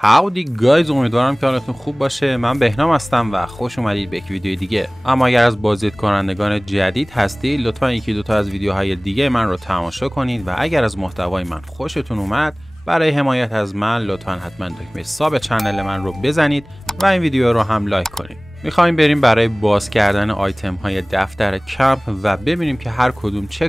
howdy guys امیدوارم که حالتون خوب باشه. من بهنام هستم و خوش اومدید به یک ویدیو دیگه. اما اگر از بازدید کنندگان جدید هستید لطفا یکی دوتا از ویدیوهای دیگه من رو تماشا کنید و اگر از محتوای من خوشتون اومد برای حمایت از من لطفا حتما دکمه sub channel من رو بزنید و این ویدیو رو هم لایک کنید. می‌خوایم بریم برای باز کردن آیتم های دفتر کمپ و ببینیم که هر کدوم چه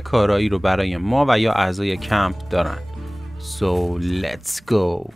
کارایی رو برای ما و یا اعضای کمپ دارن. So let's go.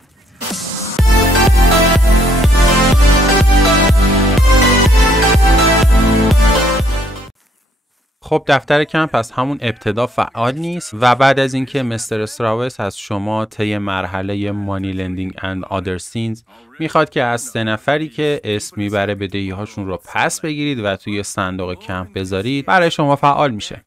خب دفتر کمپ از همون ابتدا فعال نیست و بعد از اینکه Mister استراوس از شما طی مرحله Money Lending and Other Sins می‌خواد که از سه نفری که اسم می‌بره بدهی هاشون رو پس بگیرید و توی صندوق کمپ بذارید برای شما فعال میشه.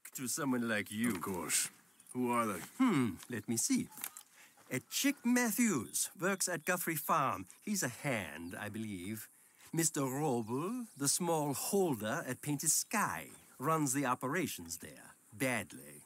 Mr. Roble, the small holder at Painted Sky. Runs the operations there, badly.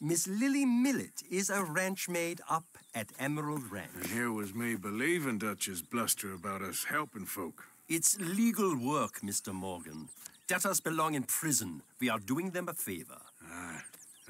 Miss Lily Millet is a ranch maid up at Emerald Ranch. And here was me believing Dutch's bluster about us helping folk. It's legal work, Mr. Morgan. Debtors belong in prison. We are doing them a favor. Aye,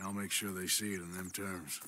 I'll make sure they see it in them terms.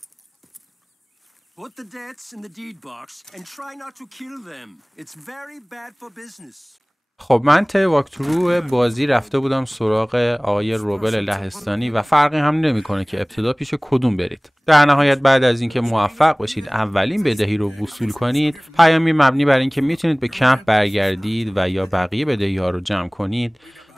Put the debts in the deed box and try not to kill them. It's very bad for business. خب من طی واکترو بازی رفته بودم سراغ آقای روبل لهستانی و فرقی هم نمی‌کنه که ابتدا پیش کدوم برید. در نهایت بعد از اینکه موفق باشید اولین بدهی رو وصول کنید. پیامی مبنی بر اینکه می‌تونید به کمپ برگردید و یا بقیه بدهی ها رو جمع کنید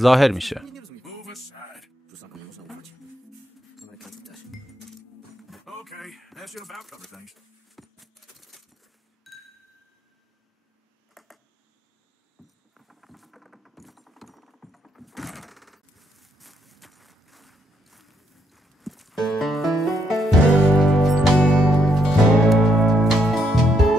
ظاهر میشه.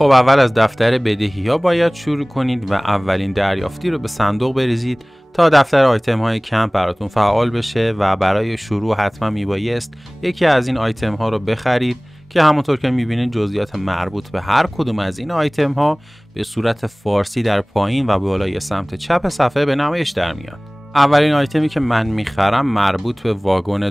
خب اول از دفتر بدهی ها باید شروع کنید و اولین دریافتی رو به صندوق بریزید تا دفتر آیتم های کمپ براتون فعال بشه و برای شروع حتما میبایست یکی از این آیتم ها رو بخرید که همونطور که می‌بینید جزئیات مربوط به هر کدوم از این آیتم ها به صورت فارسی در پایین و بالای سمت چپ صفحه به نمایش در میاد. اولین آیتمی که من می‌خرم مربوط به واگن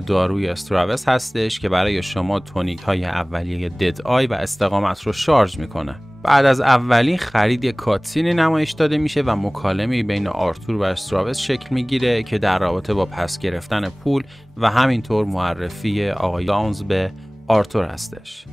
داروی استراوس هستش که برای شما tonic های اولیه Dead Eye و استقامت رو شارژ می‌کنه. بعد از اولین خرید یک کاتسینی نمایش داده میشه و مکالمه بین آرتور و استراوس شکل می‌گیره که در رابطه با پس گرفتن پول و همینطور معرفی آقای داونز به آرتور هستش.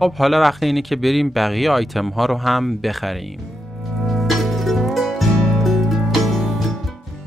خب حالا وقت اینه که بریم بقیه آیتم ها رو هم بخریم.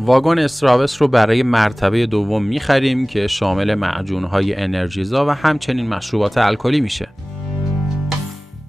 واگن استراوس رو برای مرتبه دوم می‌خریم که شامل معجون های انرژیزا و همچنین مشروبات الکلی میشه.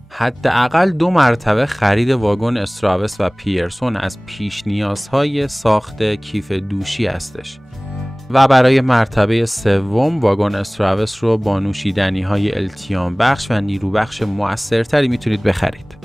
حداقل دو مرتبه خرید واگن استراوس و پیرسون از پیش نیازهای ساخت کیف دوشی هستش. و برای مرتبه سوم واگن استراوس رو با نوشیدنی های التیام بخش و نیرو بخش موثرتری می‌تونید بخرید.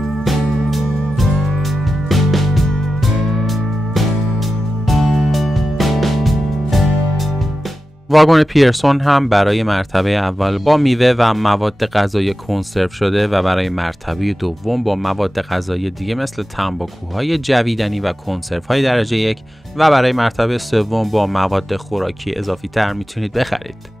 واگن پیرسون هم برای مرتبه اول با میوه و مواد غذایی کنسرو شده و برای مرتبه دوم با مواد غذایی دیگه مثل تنباکوهای جویدنی و کنسرو های درجه یک و برای مرتبه سوم با مواد خوراکی اضافی تر می‌تونید بخرید.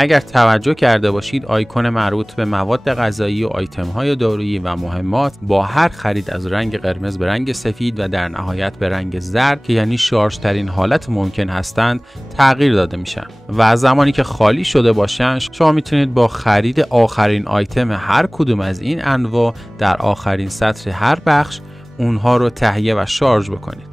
اگر توجه کرده باشید آیکون مربوط به مواد غذایی و آیتم های دارویی و مهمات با هر خرید از رنگ قرمز به رنگ سفید و در نهایت به رنگ زرد که یعنی شارژ ترین حالت ممکن هستند تغییر داده میشن. و زمانی که خالی شده باشن شما می‌تونید با خرید آخرین آیتم هر کدوم از این انواع در آخرین سطر هر بخش اونها رو تهیه و شارژ بکنید.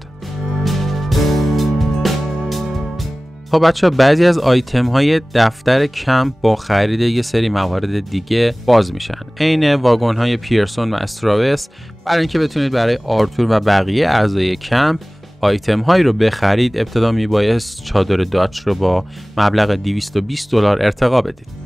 خب بچه ها بعضی از آیتم های دفتر کمپ با خرید یه سری موارد دیگه باز میشن. عین واگن های پیرسون و استراوس. برای اینکه بتونید برای آرتور و بقیه اعضای کمپ آیتم هایی رو بخرید ابتدا میبایست چادر داچ رو با مبلغ 220 دلار ارتقا بدید.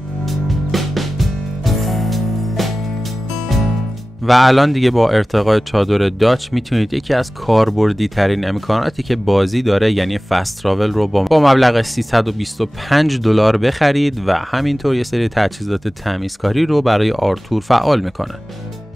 و الان دیگه با ارتقای چادر داچ می‌تونید یکی از کاربردی ترین امکاناتی که بازی داره یعنی fast travel رو با, مبلغ 325 دلار بخرید و همینطور یه سری تجهیزات تمیزکاری رو برای آرتور فعال می‌کنه.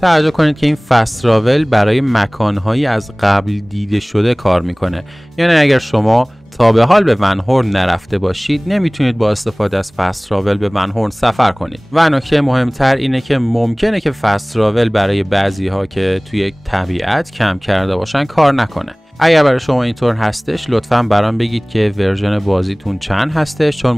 توجه کنید که این fast travel برای مکانهایی از قبل دیده شده کار می‌کنه. یعنی اگر شما تا به حال به ونهورن نرفته باشید نمی‌تونید با استفاده از fast travel به ونهورن سفر کنید. و نکته مهمتر اینه که ممکنه که fast travel برای بعضی ها که توی طبیعت کمپ کرده باشن کار نکنه. اگر برای شما اینطور هستش لطفا برام بگید که ورژن بازیتون چند هستش چون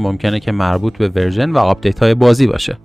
ممکنه که مربوط به ورژن و آپدیت های بازی باشه.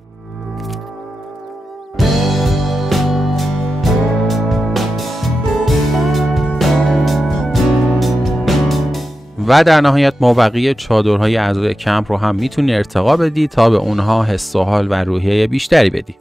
و در نهایت مابقی چادرهای اعضای کمپ رو هم می‌تونی ارتقا بدی تا به اونها حس و حال و روحیه بیشتری بدی.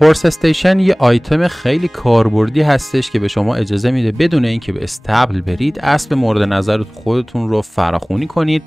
هورس استیشن یه آیتم خیلی کاربردی هستش که به شما اجازه میده بدون اینکه به استبل برید اسب مورد نظر خودتون رو فراخونی کنید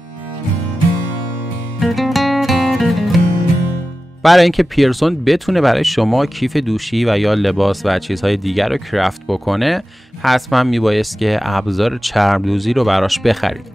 برای اینکه پیرسون بتونه برای شما کیف دوشی و یا لباس و چیزهای دیگر رو کرافت بکنه حتما میبایست که ابزار چرمدوزی رو براش بخرید.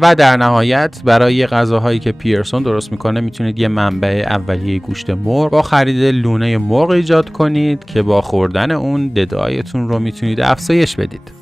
و در نهایت برای غذاهایی که پیرسون درست می‌کنه می‌تونید یه منبع اولیه گوشت مرغ با خرید لونه مرغ ایجاد کنید که با خوردن اون ددایتون رو می‌تونید افزایش بدید.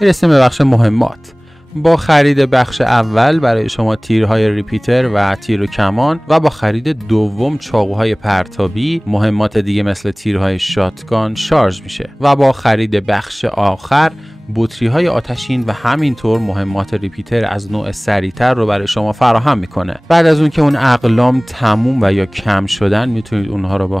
می‌رسیم به بخش مهمات. با خرید بخش اول برای شما تیرهای ریپیتر و تیر و کمان و با خرید دوم چاقوهای پرتابی مهمات دیگه مثل تیرهای شاتگان شارژ میشه. و با خرید بخش آخر بطری های آتشین و همینطور مهمات ریپیتر از نوع سریعتر رو برای شما فراهم می‌کنه. بعد از اون که اون اقلام تموم و یا کم شدن می‌تونید اونها رو با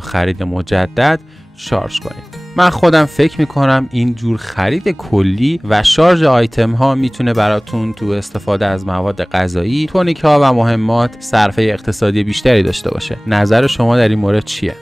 خرید مجدد شارژ کنید. من خودم فکر می‌کنم این جور خرید کلی و شارژ آیتم ها می‌تونه براتون تو استفاده از مواد غذایی tonic ها و مهمات صرفه اقتصادی بیشتری داشته باشه. نظر شما در این مورد چیه؟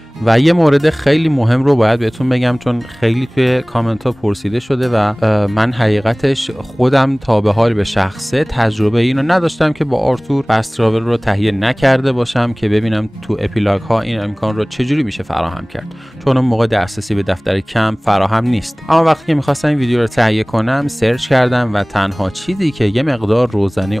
و یه مورد خیلی مهم رو باید بهتون بگم چون خیلی توی کامنت ها پرسیده شده و من حقیقتش خودم تا به حال به شخصه تجربه اینو نداشتم که با آرتور fast رو تهیه نکرده باشم که ببینم تو epilogue ها این امکان رو چجوری میشه فراهم کرد. چون اون موقع دسترسی به دفتر کمپ فراهم نیست. اما وقتی که می‌خواستم این ویدیو رو تهیه کنم سرچ کردم و تنها چیزی که یه مقدار روزنه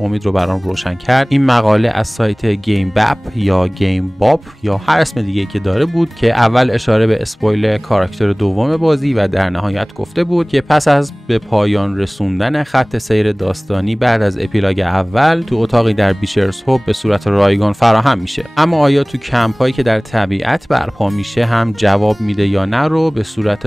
امید رو برام روشن کرد این مقاله از سایت گیم یا گیم باب یا هر اسم دیگه که داره بود بود که اول اشاره به spoil کاراکتر دوم بازی و در نهایت گفته بود که پس از به پایان رسوندن خط سیر داستانی بعد از epilogue اول تو اتاقی در Beecher's Hope به صورت رایگان فراهم میشه. اما آیا تو کمپ هایی که در طبیعت برپا میشه هم جواب میده یا نه رو به صورت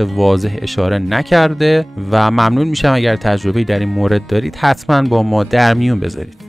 واضح اشاره نکرده و ممنون میشم اگر تجربه در این مورد دارید حتما با ما در میون بذارید.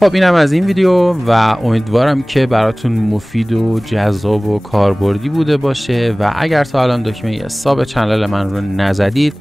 خب اینم از این ویدیو و امیدوارم که براتون مفید و جذاب و کاربردی بوده باشه و اگر تا الان دکمه حساب چنل من رو نزدید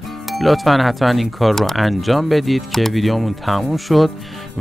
لطفا حتما این کار رو انجام بدید که ویدیومون تموم شد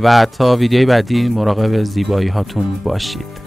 و تا ویدیوی بعدی مراقب زیبایی هاتون باشید.